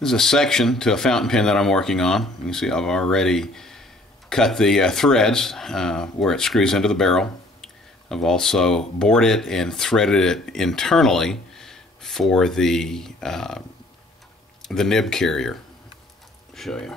This is a section to a fountain pen that I'm working on. You can see I've already cut the uh, threads uh, where it screws into the barrel. I've also bored it and threaded it internally for the uh, the nib carrier. show you.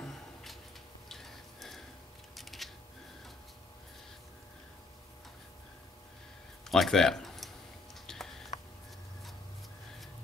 Like that.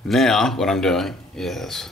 Now, what I'm doing is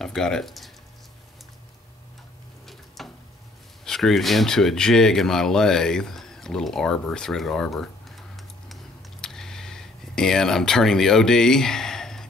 I've got it screwed into a jig in my lathe, a little arbor, threaded arbor. And I'm turning the OD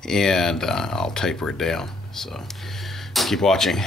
and uh, I'll taper it down. So keep watching.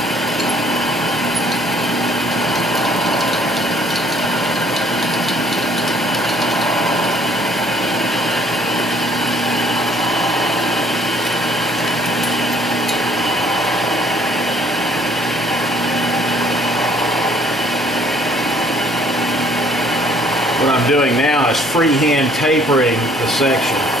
What I'm doing now is freehand tapering the section.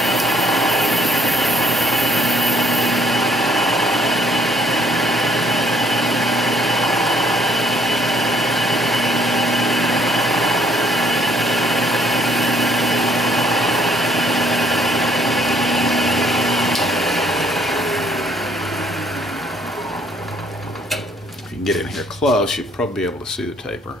Close, you'll probably be able to see the taper.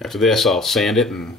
After this, I'll sand it and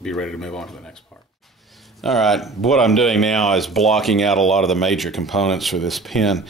be ready to move on to the next part. All right, what I'm doing now is blocking out a lot of the major components for this pen.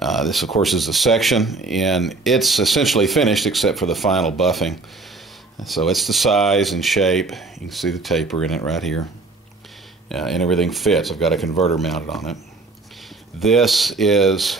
Uh, this, of course, is the section, and it's essentially finished except for the final buffing. So it's the size and shape. You can see the taper in it right here. Uh, and everything fits. I've got a converter mounted on it. This is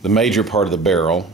the major part of the barrel.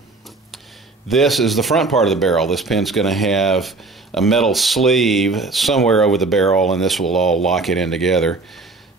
This is the front part of the barrel. This pin's going to have a metal sleeve somewhere over the barrel, and this will all lock it in together.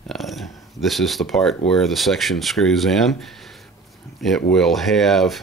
Uh, this is the part where the section screws in. It will have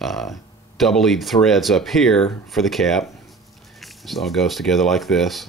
uh, double lead threads up here for the cap. This all goes together like this.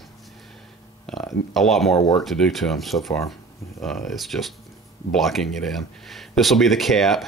Uh, a lot more work to do to them so far. Uh, it's just blocking it in. This will be the cap.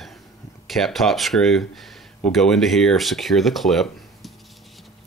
Cap top screw will go into here, secure the clip,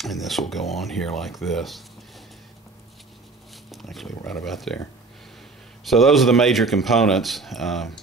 and this will go on here like this. Actually, right about there. So those are the major components um,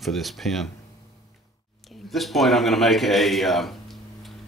for this pen. At this point, I'm going to make a uh,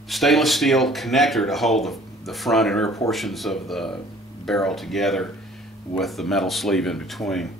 stainless steel connector to hold the, the front and rear portions of the barrel together with the metal sleeve in between.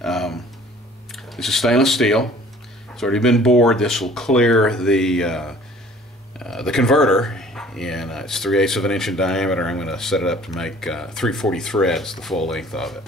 Um, this is stainless steel. It's already been bored. This will clear the uh, uh, the converter, and uh, it's 3 eighths of an inch in diameter. I'm going to set it up to make uh, 340 threads, the full length of it.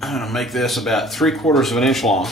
I'm going to make this about three quarters of an inch long.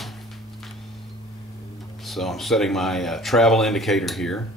So I'm setting my uh, travel indicator here.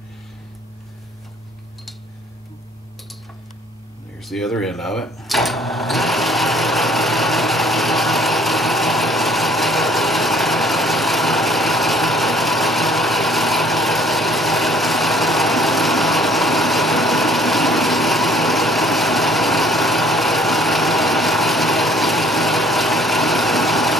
The other end of it.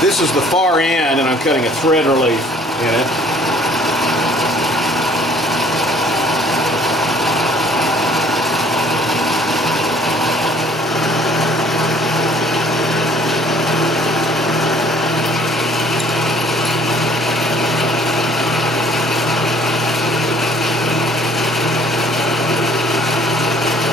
This is the far end and I'm cutting a thread relief in it.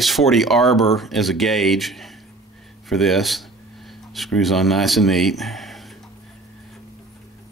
3 8 40 arbor as a gauge for this. Screws on nice and neat.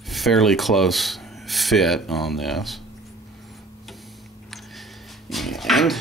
Fairly close fit on this. And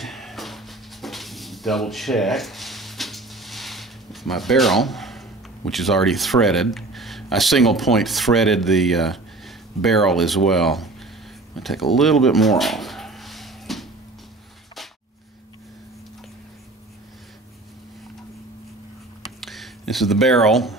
double check my barrel, which is already threaded. I single point threaded the uh, barrel as well. To take a little bit more off. This is the barrel.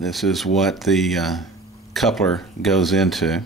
This is what the uh, coupler goes into.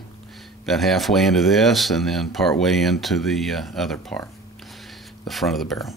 About halfway into this and then part way into the uh, other part, the front of the barrel.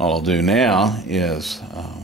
All I'll do now is uh,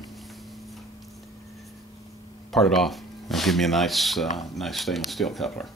part it off. It'll give me a nice, uh, nice stainless steel coupler.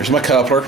There's my coupler.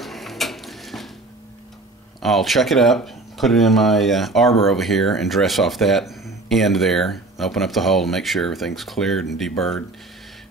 I'll check it up, put it in my uh, arbor over here, and dress off that end there. Open up the hole and make sure everything's cleared and deburred,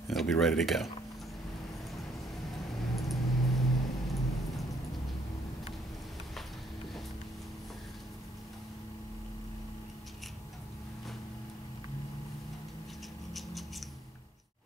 and it'll be ready to go.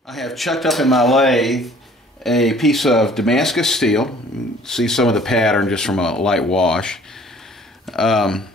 I have chucked up in my lathe a piece of Damascus steel. see some of the pattern just from a light wash. Um,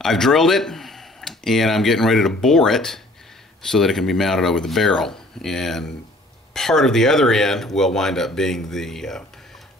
I've drilled it and I'm getting ready to bore it so that it can be mounted over the barrel. And part of the other end will wind up being the uh,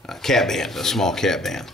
uh, cap band, a small cap band.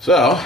So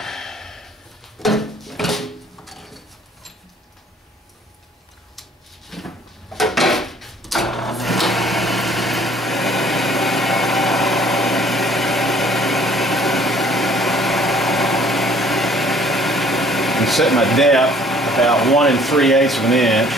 set my depth about and three eighths of an inch.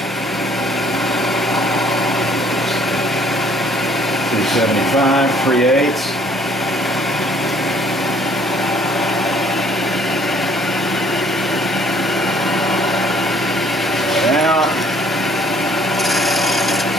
375, three eighths. Out.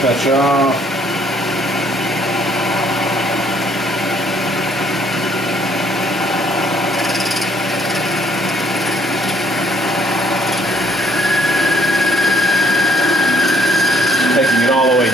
Touch off.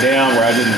down where I didn't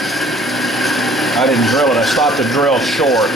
Didn't drill it. I stopped the drill short.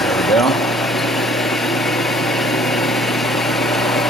There we go.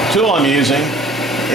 The tool I'm using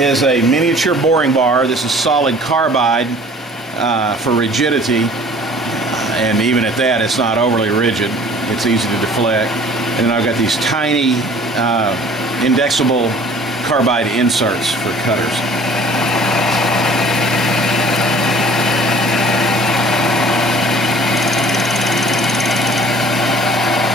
is a miniature boring bar. This is solid carbide uh, for rigidity. And even at that, it's not overly rigid. It's easy to deflect. And then I've got these tiny uh, indexable carbide inserts for cutters.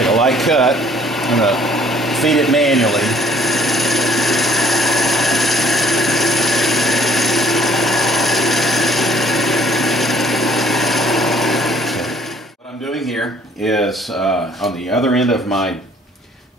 Take a light cut. I'm going to feed it manually. What I'm doing here is uh, on the other end of my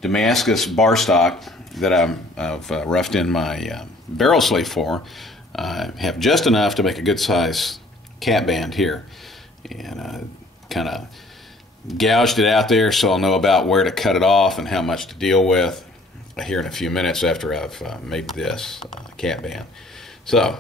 Damascus bar stock that i have uh, roughed in my uh, barrel sleeve for, I have just enough to make a good size cap band here. And uh, kind of gouged it out there so I'll know about where to cut it off and how much to deal with here in a few minutes after I've uh, made this uh, cap band. So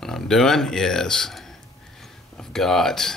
what I'm doing is I've got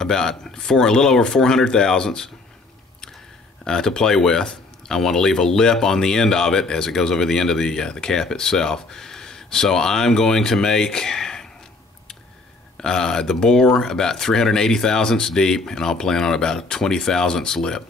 about four, a little over 400 thousandths uh, to play with. I want to leave a lip on the end of it as it goes over the end of the, uh, the cap itself. So I'm going to make uh, the bore about 380 thousandths deep, and I'll plan on about a 20 thousandths lip.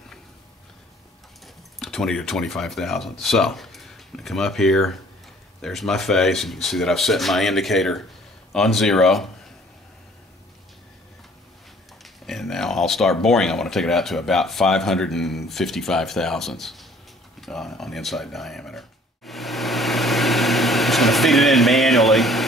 20 to 25 thousandths. So, I'm come up here. There's my face, and you can see that I've set my indicator on zero. And now I'll start boring. I want to take it out to about 555 thousandths uh, on the inside diameter. Just going to feed it in manually.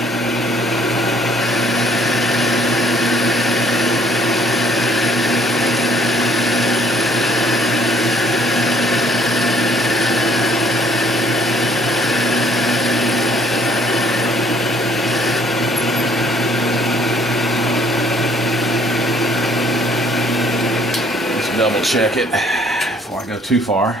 Check it before I go too far.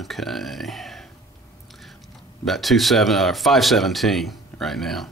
Okay. About two seven or uh, five seventeen right now.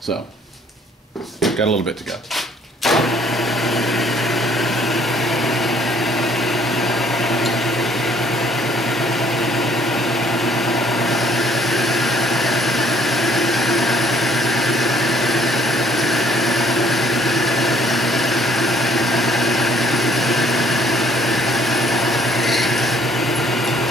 So got a little bit to go.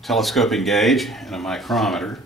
5 telescoping gauge and a micrometer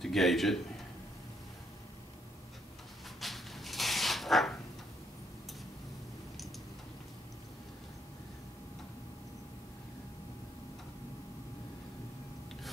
to gauge it.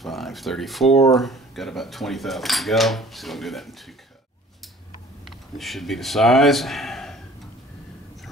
Five thirty-four. Got about twenty thousand to go. I can do that in two cuts. This should be the size.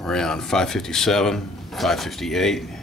Around 557, 558.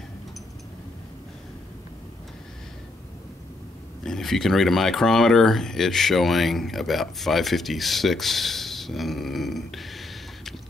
And if you can read a micrometer, it's showing about 556 and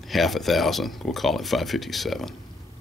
half a thousand. We'll call it 557.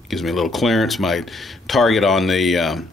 Gives me a little clearance. My target on the um,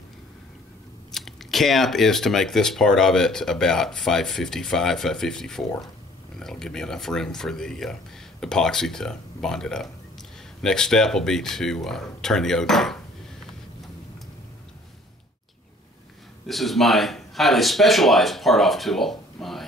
cap is to make this part of it about 555, 554. And that'll give me enough room for the uh, epoxy to bond it up. Next step will be to uh, turn the OD. This is my highly specialized part-off tool, my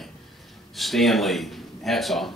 Stanley hacksaw.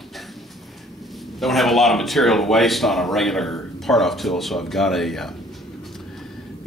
Don't have a lot of material to waste on a regular part-off tool, so I've got a uh,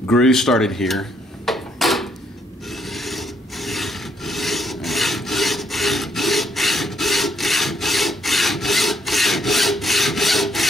groove started here.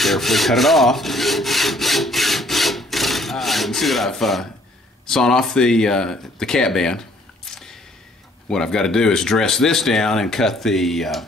Carefully cut it off. Uh, you can see that I've uh, sawn off the, uh, the cap band. What I've got to do is dress this down and cut the uh,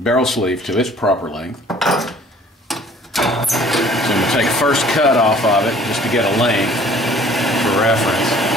barrel sleeve to its proper length. So I'm going to take a first cut off of it just to get a length for reference.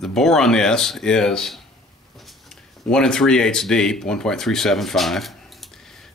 The bore on this is 1 and 3 eighths deep, 1.375.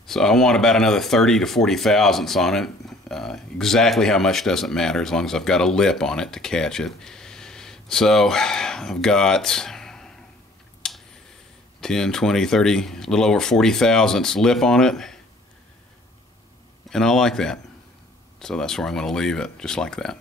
So I want about another 30 to 40 thousandths on it. Uh, exactly how much doesn't matter as long as I've got a lip on it to catch it. So I've got 10, 20, 30, a little over 40 thousandths lip on it. And I like that. So that's where I'm going to leave it, just like that.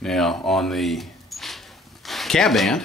Now on the cap band.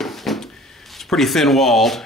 It's pretty thin walled,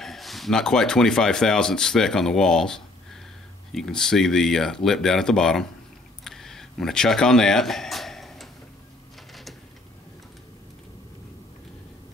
not quite 25 thousandths thick on the walls. You can see the uh, lip down at the bottom. I'm going to chuck on that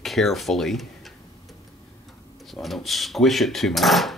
carefully so I don't squish it too much.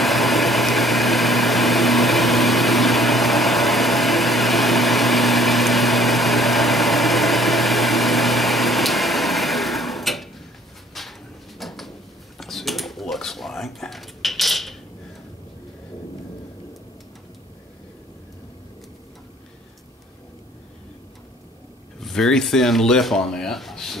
Thin lip on that. Let's see.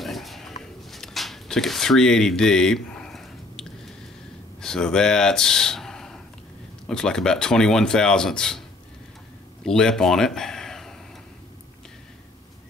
Took it 380 deep. So that's looks like about 21 thousandths lip on it.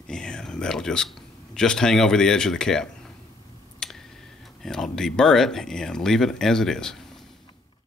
And that'll just just hang over the edge of the cap. And I'll deburr it and leave it as it is.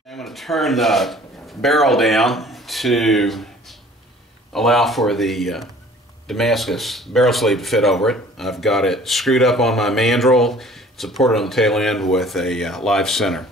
I'm going to turn the barrel down to allow for the uh, Damascus barrel sleeve to fit over it. I've got it screwed up on my mandrel, It's supported on the tail end with a uh, live center.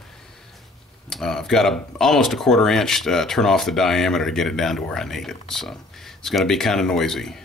Uh, I've got a almost a quarter inch to uh, turn off the diameter to get it down to where I need it. So it's going to be kind of noisy.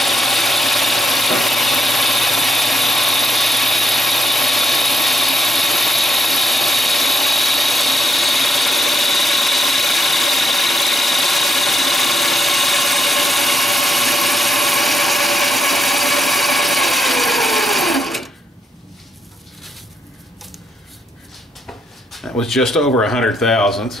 Just over a hundred thousandths.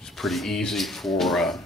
It's pretty easy for uh,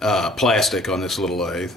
uh, plastic on this little lathe.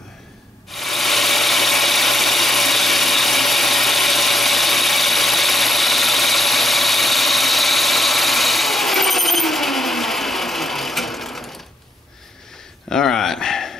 All right,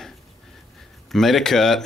made a cut.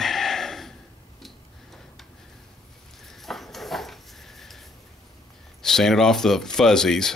Sanded off the fuzzies.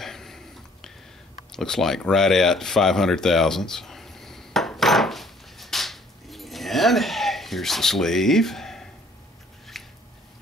Looks like right at 500 thousandths. And here's the sleeve.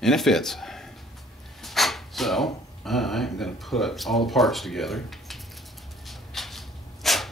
And it fits. So I'm going to put all the parts together. There's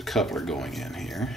a coupler going in here.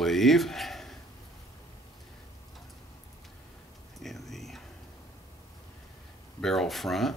Sleeve. And the barrel front.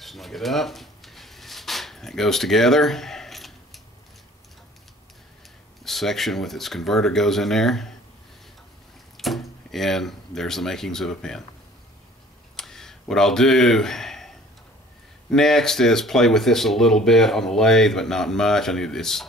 Snug it up. That goes together. The section with its converter goes in there. And there's the makings of a pen. What I'll do next is play with this a little bit on the lathe, but not much. I need it's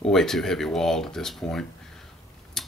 way too heavy walled at this point.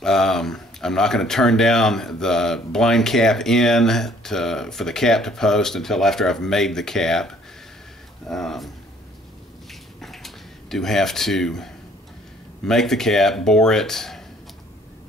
Um, I'm not going to turn down the blind cap in to, for the cap to post until after I've made the cap. Um, do have to make the cap, bore it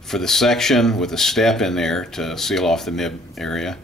for the section with a step in there to seal off the nib area.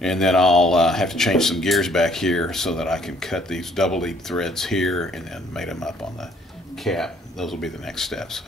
And then I'll uh, have to change some gears back here so that I can cut these double lead threads here and then mate them up on the cap. Those will be the next steps.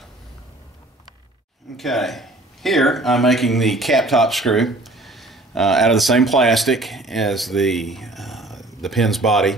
Okay, here I'm making the cap top screw uh, out of the same plastic as the, uh, the pin's body.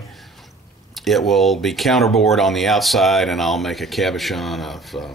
It will be counterbored on the outside and I'll make a cabochon of uh,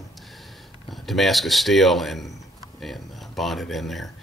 Damascus steel and, and uh, bond it in there.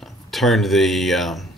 Uh, turned the um,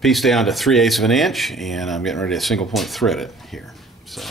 piece down to 3 eighths of an inch and I'm getting ready to single point thread it here. So.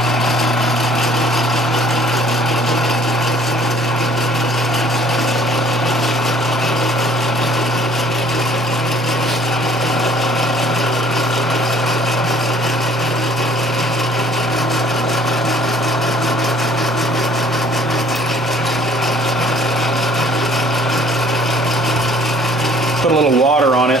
Put a little water on it,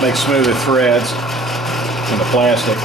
make smoother threads in the plastic.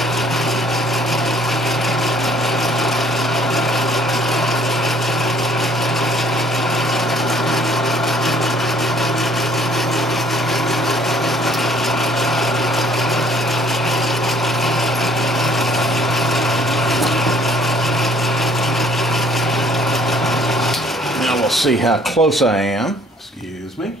Now we'll see how close I am. Excuse me.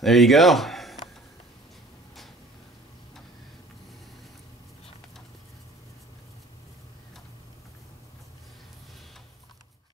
There you go.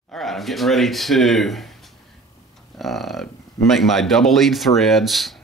All right, I'm getting ready to uh, make my double lead threads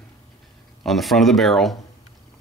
on the front of the barrel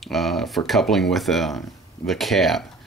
uh, for coupling with uh, the cap.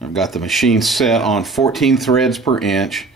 I've got the machine set on 14 threads per inch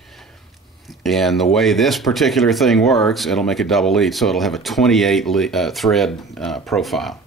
and the way this particular thing works it'll make a double lead so it'll have a 28 le uh, thread uh, profile.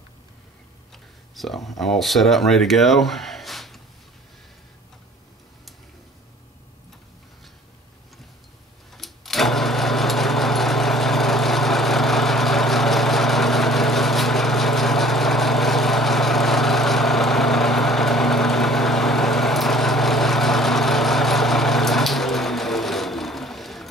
So I'm all set up and ready to go.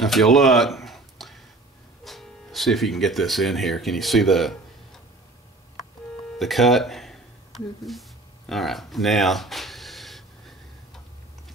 Now if you look, see if you can get this in here. Can you see the the cut? Mm-hmm. All right, now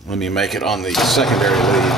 let me make it on the secondary lead.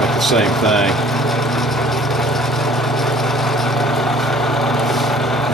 Make the same thing.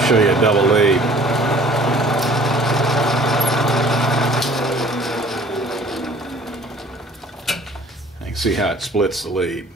show you a double lead. You can see how it splits the lead.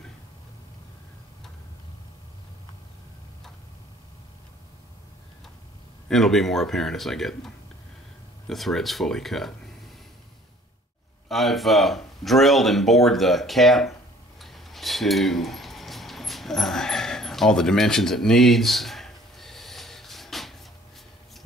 It'll be more apparent as I get the threads fully cut. I've uh, drilled and bored the cap to uh, all the dimensions it needs.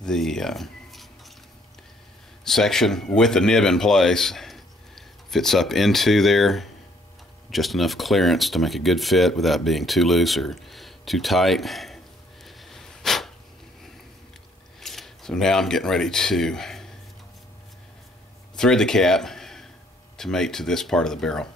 The uh, section with the nib in place fits up into there, just enough clearance to make a good fit without being too loose or too tight. So now I'm getting ready to thread the cap to mate to this part of the barrel.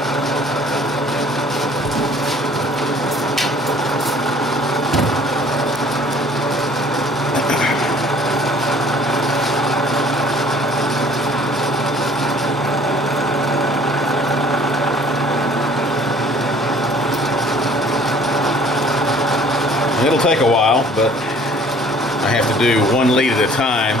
It'll take a while, but I have to do one lead at a time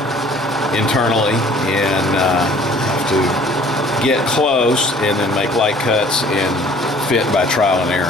internally and uh, have to get close and then make light cuts and fit by trial and error.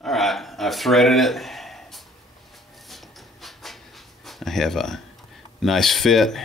All right, I've threaded it. I have a nice fit.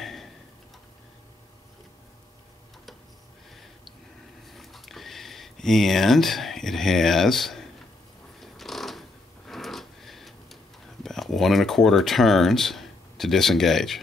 And it has about one and a quarter turns to disengage,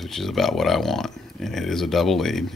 which is about what I want. And it is a double lead.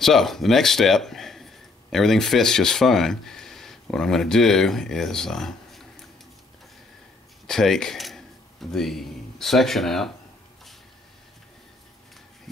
So the next step, everything fits just fine. What I'm going to do is uh, take the section out,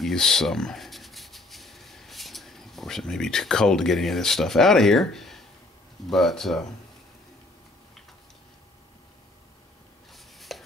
use some, of course it may be too cold to get any of this stuff out of here, but uh,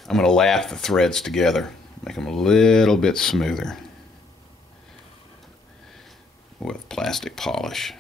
I'm going to lap the threads together, make them a little bit smoother with plastic polish.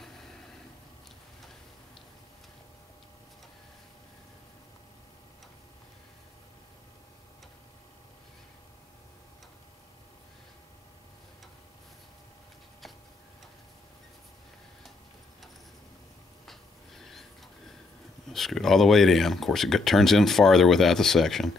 Screw it all the way in. Of course, it turns in farther without the section.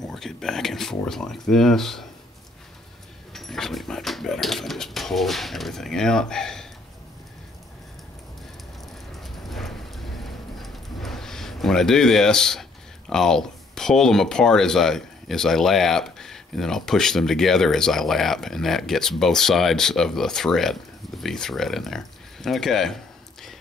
Work it back and forth like this. Actually, it might be better if I just pull everything out. When I do this, I'll pull them apart as I as I lap, and then I'll push them together as I lap, and that gets both sides of the thread, the V thread in there. Okay,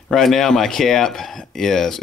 right now my cap is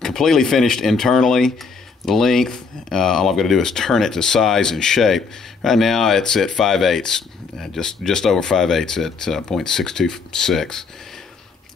completely finished internally. The length, uh, all I'm going to do is turn it to size and shape. Right now it's at 5 eighths, uh, just, just over 5 eighths at uh, 0.626.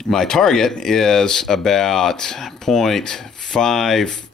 My target is about 0.5,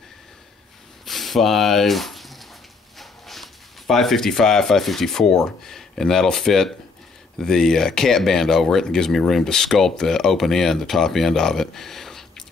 5, 555, 554, and that'll fit the uh, cap band over it and gives me room to sculpt the open end, the top end of it.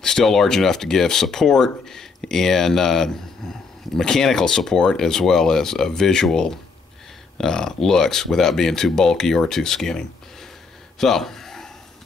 Still large enough to give support and uh, mechanical support as well as a visual uh, looks without being too bulky or too skinny. So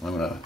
I'm going to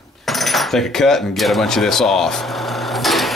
take a cut and get a bunch of this off.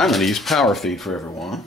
I'm going to use power feed for everyone.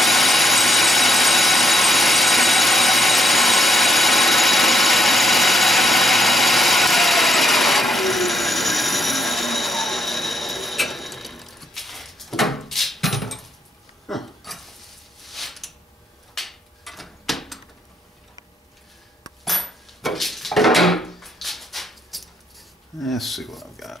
Let's see what I've got.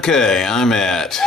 Okay, I'm at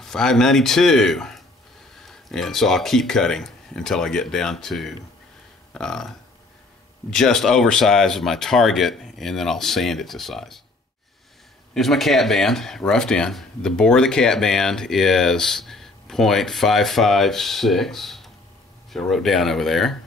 592. And so I'll keep cutting until I get down to uh, just oversize of my target and then I'll sand it to size. Here's my cap band, roughed in. The bore of the cap band is 0.556, which I wrote down over there.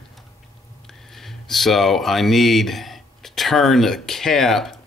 So I need to turn the cap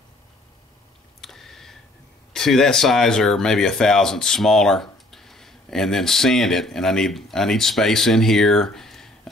to that size or maybe a thousandth smaller and then sand it and I need I need space in here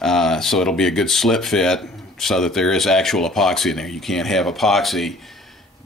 uh, so it'll be a good slip fit so that there is actual epoxy in there. You can't have epoxy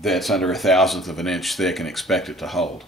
that's under a thousandth of an inch thick and expect it to hold.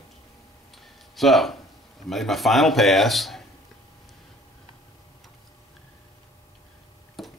So I made my final pass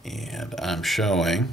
and I'm showing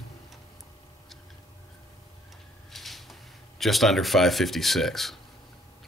just under 556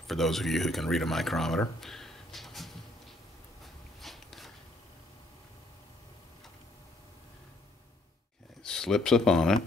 for those of you who can read a micrometer. Okay, slips up on it.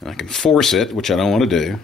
And I can force it, which I don't want to do.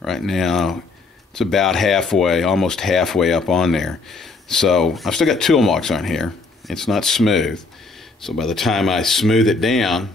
Right now, it's about halfway, almost halfway up on there. So I've still got tool marks on here. It's not smooth. So by the time I smooth it down,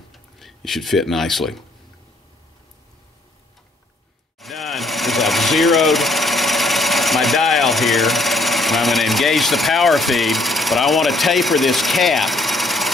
it should fit nicely. Done is I've zeroed my dial here. I'm going to engage the power feed, but I want to taper this cap.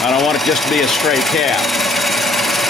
I don't want it just to be a straight cap.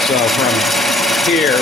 So from here,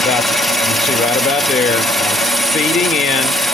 about, you see right about there, I'm feeding in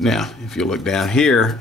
Now, if you look down here,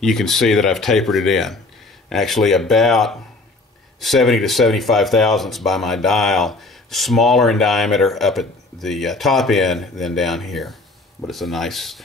you can see that I've tapered it in. Actually, about 70 to 75 thousandths by my dial, smaller in diameter up at the uh, top end than down here. But it's a nice,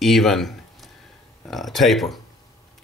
even uh, taper.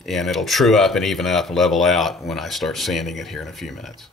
And it'll true up and even up, and level out when I start sanding it here in a few minutes.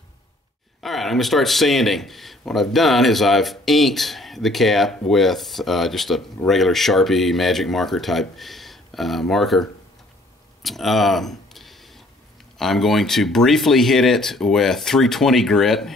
All right, I'm going to start sanding. What I've done is I've inked the cap with uh, just a regular Sharpie magic marker type uh, marker. Um, I'm going to briefly hit it with 320 grit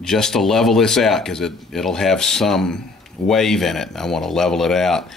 just to level this out because it, it'll have some wave in it. I want to level it out.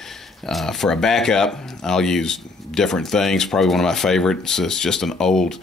Uh, for a backup, I'll use different things. Probably one of my favorites is just an old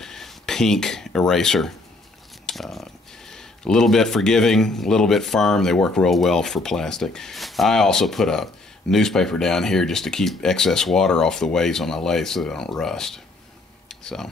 pink eraser. Uh, a little bit forgiving, a little bit firm. They work real well for plastic. I also put a newspaper down here just to keep excess water off the ways on my lathe so they don't rust. So.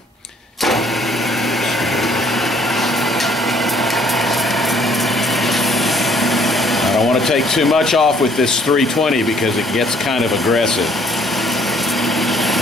I don't want to take too much off with this 320 because it gets kind of aggressive.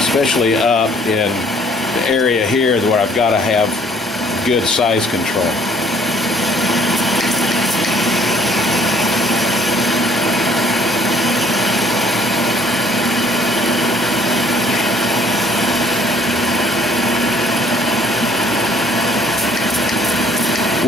Especially up in the area here where I've got to have good size control.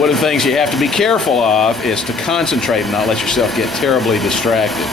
One of the things you have to be careful of is to concentrate and not let yourself get terribly distracted.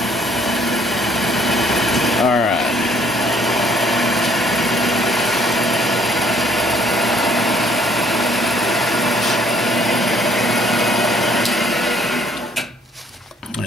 All right.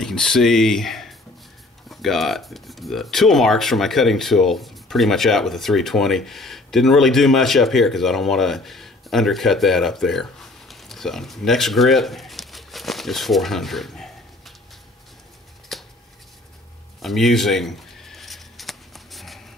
You can see got the tool marks from my cutting tool pretty much out with the 320. Didn't really do much up here because I don't want to undercut that up there. So next grit is 400. I'm using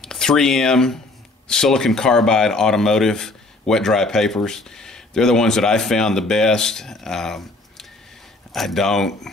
3M silicon carbide automotive wet dry papers. They're the ones that I found the best. Um, I don't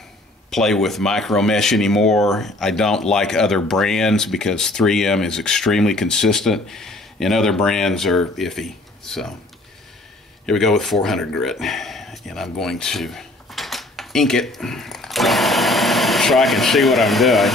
play with micro mesh anymore. I don't like other brands because 3M is extremely consistent and other brands are iffy. So here we go with 400 grit and I'm going to ink it so I can see what I'm doing.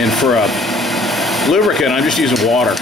And for a lubricant, I'm just using water.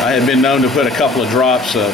I had been known to put a couple of drops of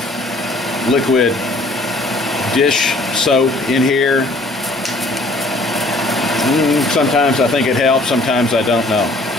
liquid dish soap in here. Mm, sometimes I think it helps, sometimes I don't know.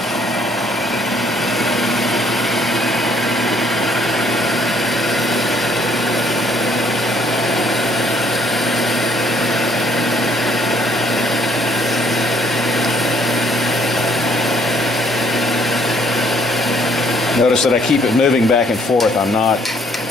Notice that I keep it moving back and forth. I'm not,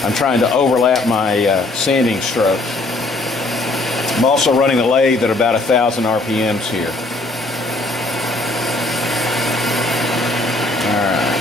I'm trying to overlap my uh, sanding strokes. I'm also running the lathe at about a thousand RPMs here. All right.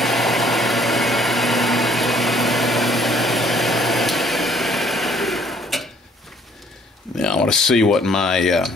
Now I want to see what my uh,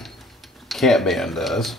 cap band does.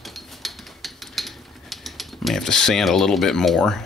May have to sand a little bit more.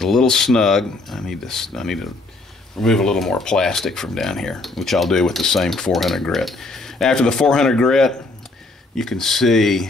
a little snug. I need to I need to remove a little more plastic from down here, which I'll do with the same 400 grit. After the 400 grit, you can see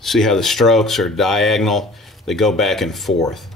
see how the strokes are diagonal. They go back and forth.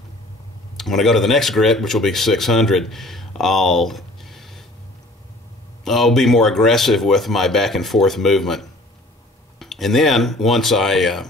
When I go to the next grit, which will be 600, I'll I'll be more aggressive with my back and forth movement. And then once I uh,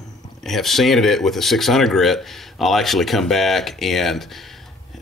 have sanded it with a 600 grit, I'll actually come back and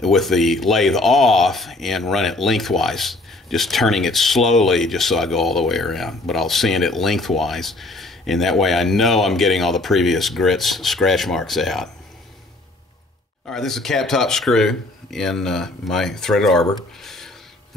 with the lathe off and run it lengthwise, just turning it slowly just so I go all the way around. But I'll sand it lengthwise, and that way I know I'm getting all the previous grits, scratch marks out. All right, this is a cap top screw in uh, my threaded arbor.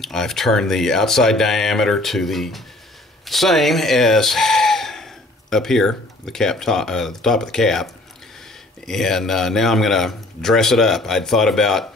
I've turned the outside diameter to the same as up here, the cap top, uh, the top of the cap. And uh, now I'm going to dress it up. I'd thought about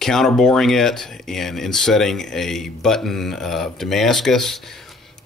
counterboring it and insetting a button of Damascus,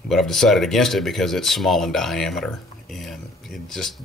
but I've decided against it because it's small in diameter. And it just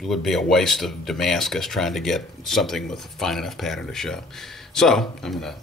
would be a waste of Damascus trying to get something with a fine enough pattern to show. So I'm going to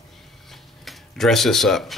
dress this up.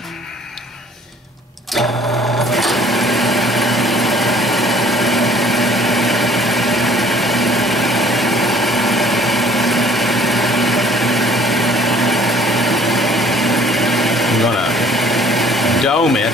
dome it.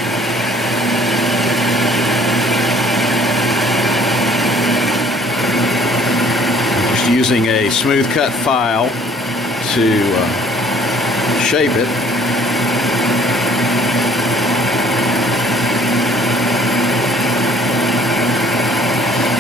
Just using a smooth cut file to uh, shape it.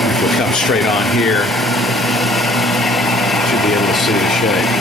If we come straight on here, should be able to see the shape.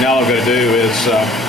Now all I've got to do is uh,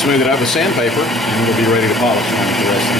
smooth it up with sandpaper and we'll be ready to polish the rest of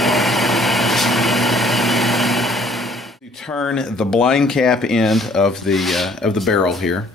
the. You turn the blind cap end of the, uh, of the barrel here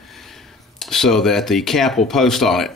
so that the cap will post on it.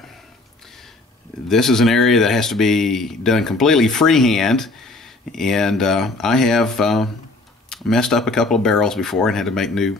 This is an area that has to be done completely freehand and uh, I have uh, messed up a couple of barrels before and had to make new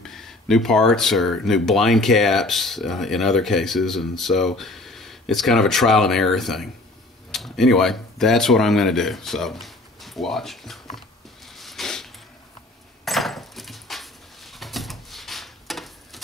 new parts or new blind caps uh, in other cases and so it's kind of a trial and error thing. Anyway, that's what I'm going to do. So, watch.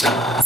Uh,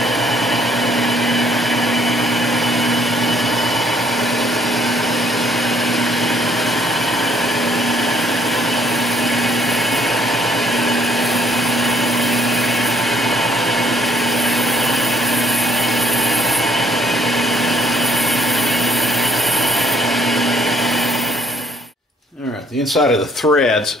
The inside of the threads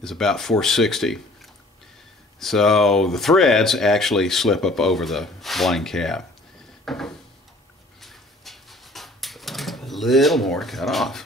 is about 460. So the threads actually slip up over the blind cap. A little more cut off.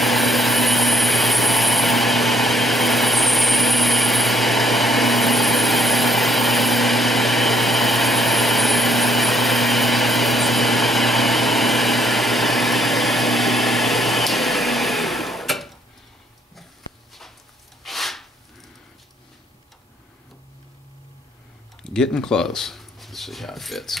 Getting close. Let's see how it fits.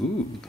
Ooh.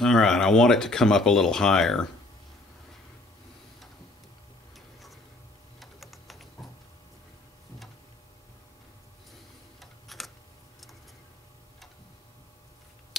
All right, I want it to come up a little higher.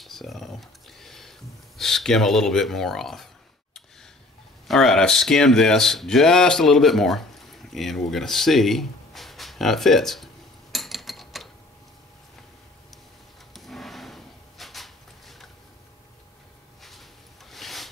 So skim a little bit more off. All right, I've skimmed this just a little bit more, and we're going to see how it fits.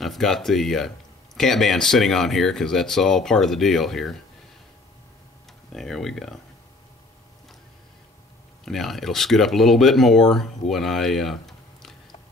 I've got the uh, cap band sitting on here because that's all part of the deal here. There we go. Now it'll scoot up a little bit more when I uh,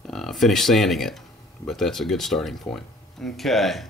uh, finish sanding it, but that's a good starting point. Okay,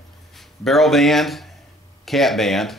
barrel band, cap band,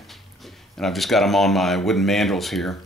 and I've just got them on my wooden mandrels here,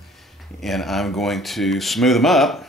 and I'm going to smooth them up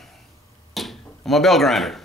on my belt grinder.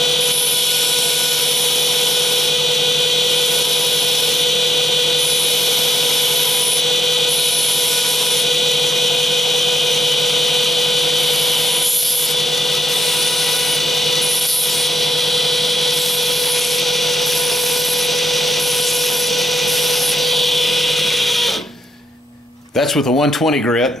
With a 120 grit.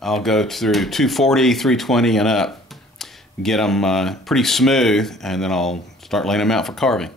I'll go through 240, 320, and up. Get them uh, pretty smooth, and then I'll start laying them out for carving.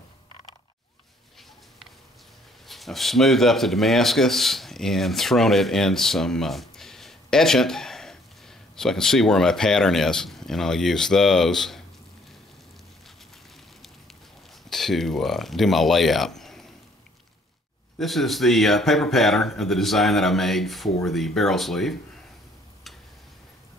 I've smoothed up the Damascus and thrown it in some uh, etchant so I can see where my pattern is, and I'll use those to uh, do my layout. This is the uh, paper pattern of the design that I made for the barrel sleeve.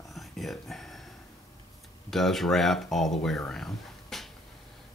Uh, it does wrap all the way around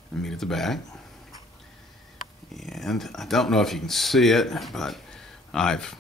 and meet at the back. And I don't know if you can see it, but I've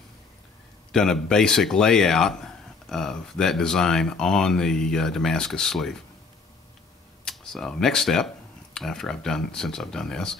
done a basic layout of that design on the uh, Damascus sleeve. So next step, after I've done, since I've done this,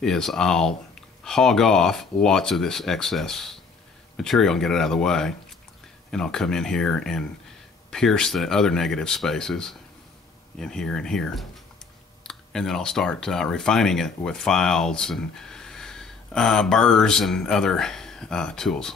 is I'll hog off lots of this excess material and get it out of the way. And I'll come in here and pierce the other negative spaces in here and here. And then I'll start uh, refining it with files and uh, burrs and other uh, tools.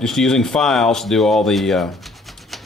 Just using files to do all the uh,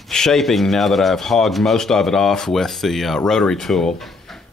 shaping now that I've hogged most of it off with the uh, rotary tool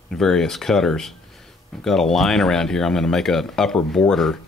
and various cutters. I've got a line around here. I'm going to make an upper border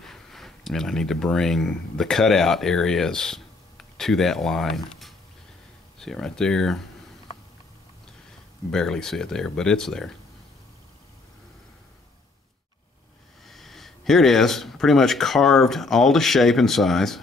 and I need to bring the cutout areas to that line. See it right there? Barely see it there, but it's there. Here it is, pretty much carved all to shape and size.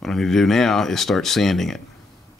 What I need to do now is start sanding it.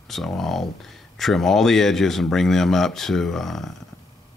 So I'll trim all the edges and bring them up to uh,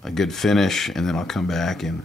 a good finish, and then I'll come back and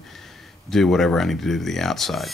do whatever I need to do to the outside.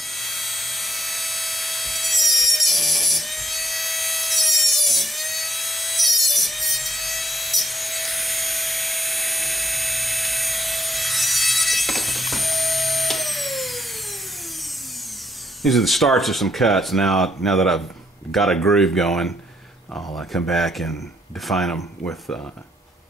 These are the starts of some cuts. Now, now that I've got a groove going, I'll uh, come back and define them with uh,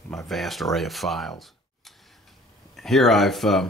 my vast array of files. Here I've uh,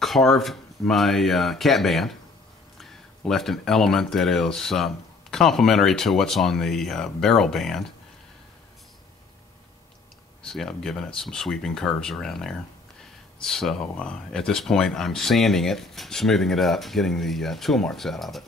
carved my uh, cap band, left an element that is um, complementary to what's on the uh, barrel band. See, I've given it some sweeping curves around there. So uh, at this point, I'm sanding it, smoothing it up, getting the tool marks out of it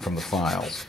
from the files.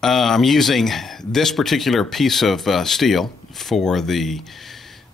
Uh, I'm using this particular piece of uh, steel for the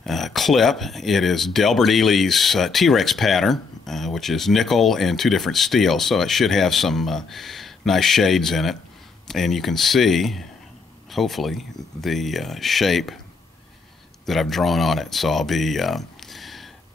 uh, clip. It is Delbert Ealy's uh, T-Rex pattern, uh, which is nickel and two different steels, so it should have some uh, nice shades in it. And you can see, hopefully, the uh, shape that I've drawn on it. So I'll be uh,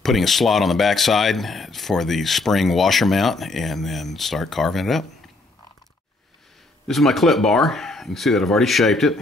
putting a slot on the back side for the spring washer mount and then start carving it up. This is my clip bar. You can see that I've already shaped it.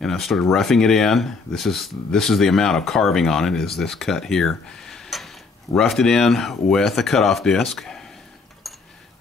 And I started roughing it in. This is this is the amount of carving on it, is this cut here. Roughed it in with a cutoff disc.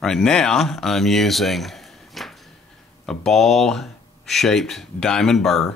Right now, I'm using a ball shaped diamond burr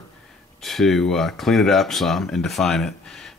to uh, clean it up some and define it.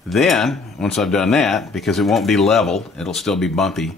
Then, once I've done that, because it won't be level, it'll still be bumpy,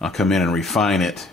I'll come in and refine it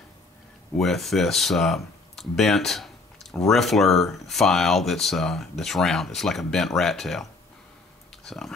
with this uh, bent riffler file that's uh, that's round. It's like a bent rat tail. So.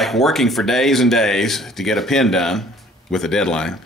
Like working for days and days to get a pin done with a deadline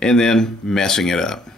and then messing it up.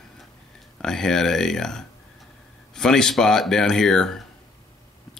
I had a uh, funny spot down here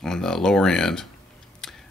on the lower end.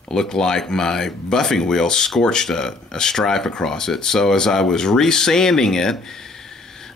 It looked like my buffing wheel scorched a, a stripe across it. So as I was resanding it,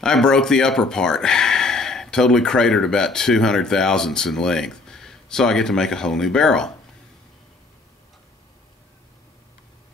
I broke the upper part. Totally cratered about 200 thousandths in length. So I get to make a whole new barrel.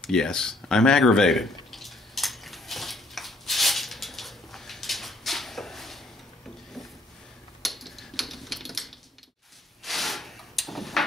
Yes, I'm aggravated.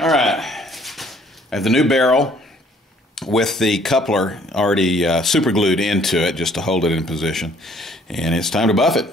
All right, I have the new barrel with the coupler already uh, super glued into it just to hold it in position. And it's time to buff it.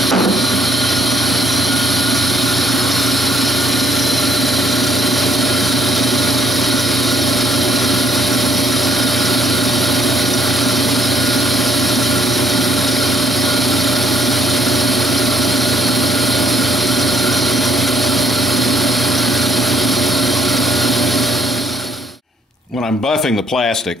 when I'm buffing the plastic,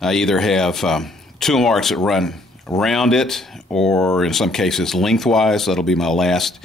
I either have um, tool marks that run around it or in some cases lengthwise. That'll be my last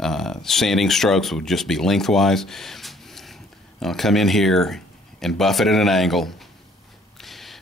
uh, sanding strokes would just be lengthwise. I'll come in here and buff it at an angle.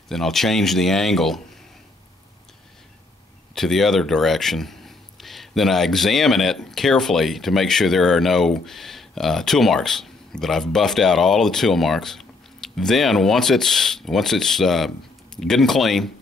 Then I'll change the angle to the other direction. Then I examine it carefully to make sure there are no uh, tool marks. That I've buffed out all of the tool marks. Then once it's once it's uh, good and clean,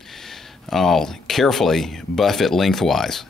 I'll carefully buff it lengthwise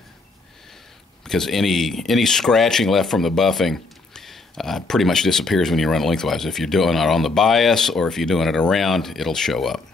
because any any scratching left from the buffing uh, pretty much disappears when you run it lengthwise. If you're doing it on the bias or if you're doing it around, it'll show up.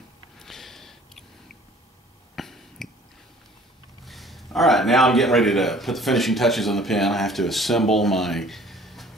All right, now I'm getting ready to put the finishing touches on the pen. I have to assemble my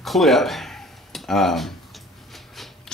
clip. Um,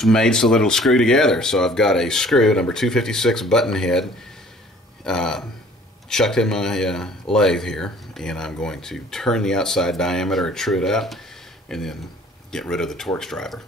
made so that it'll screw together. So I've got a screw, number 256 button head, uh, chucked in my uh, lathe here, and I'm going to turn the outside diameter, true it up, and then get rid of the Torx driver.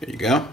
There you go.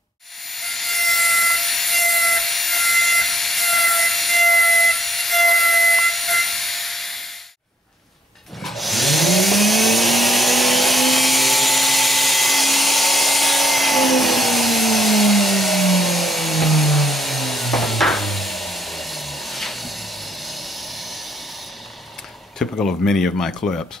Typical of many of my clips.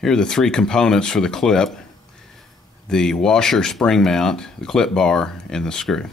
Here are the three components for the clip. The washer spring mount, the clip bar, and the screw.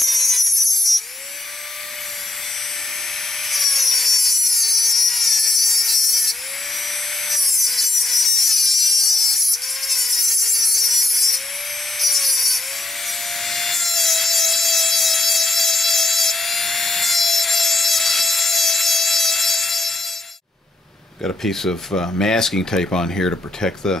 Piece of uh, masking tape on here to protect the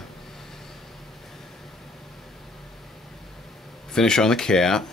finish on the cap.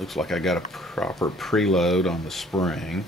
Looks like I got a proper preload on the spring.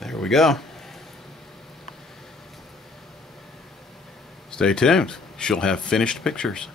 There we go. Stay tuned. She'll have finished pictures.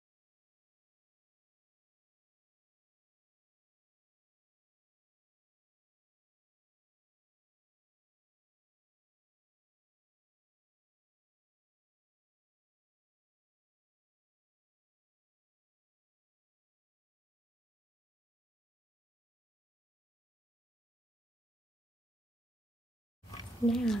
Now.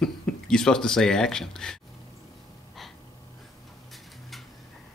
You're supposed to say action.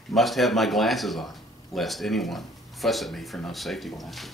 Must have my glasses on, lest anyone fuss at me for no safety glasses.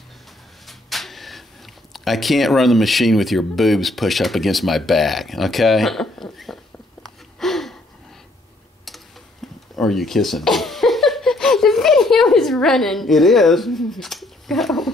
I can't run the machine with your boobs pushed up against my back, okay? or are you kissing me? The video is running. It is. Go.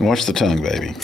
Watch the tongue, baby.